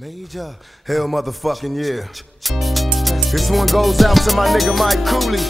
Major. Hell motherfucking yeah. This one goes out to my nigga Mike Cooley.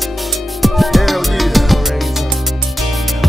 Hell yeah.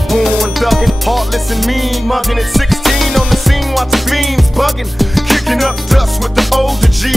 Born thuggin', heartless and mean, mugging at 16 on the scene, watching fiends bugging, kicking up dust with the older G's,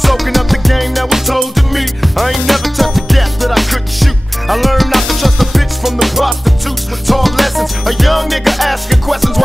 soaking up the game that was told to me. I ain't never touched a gap that I couldn't shoot. I learned not to trust a bitch from the prostitutes. with Taught lessons, a young nigga asking questions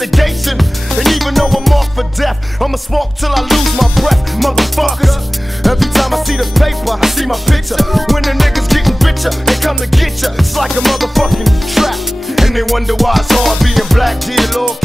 investigation. And even though I'm off for death, I'ma smoke till I lose my breath, motherfuckers. Every time I see the paper, I see my picture. When the niggas getting richer, they come to get ya. It's like a motherfucking trap. And they wonder why it's hard being black. Dear Lord,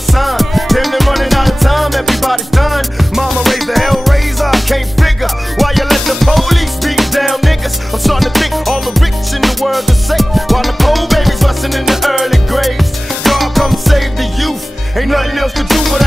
A sign. Damn, they're running out of time, everybody's done. Mama raised the hell raiser, I can't figure why you let the police beat down niggas. I'm starting to think all the rich in the world are safe, while the poor babies busting in the early grades. God, come save the youth. Ain't nothing else to do but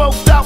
smoked out.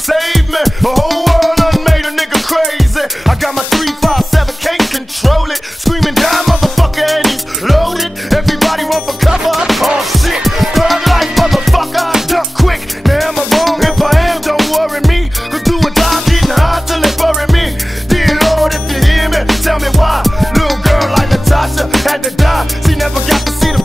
Save me. The whole world done made a nigga crazy. I got my 357, can't control it. Screaming down, motherfucker, and he's loaded. Everybody run for cover. Oh shit, thug life, motherfucker, duck quick. Now am I wrong? If I am, don't worry me. Cause do or die, getting high till they bury me. Dear Lord, if you hear me, tell me why. Little girl like Latasha had to die. She never got to see the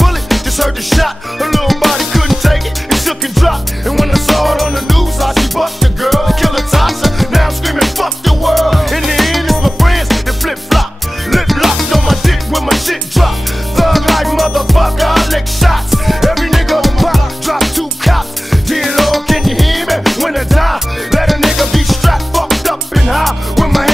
bullet, just heard the shot.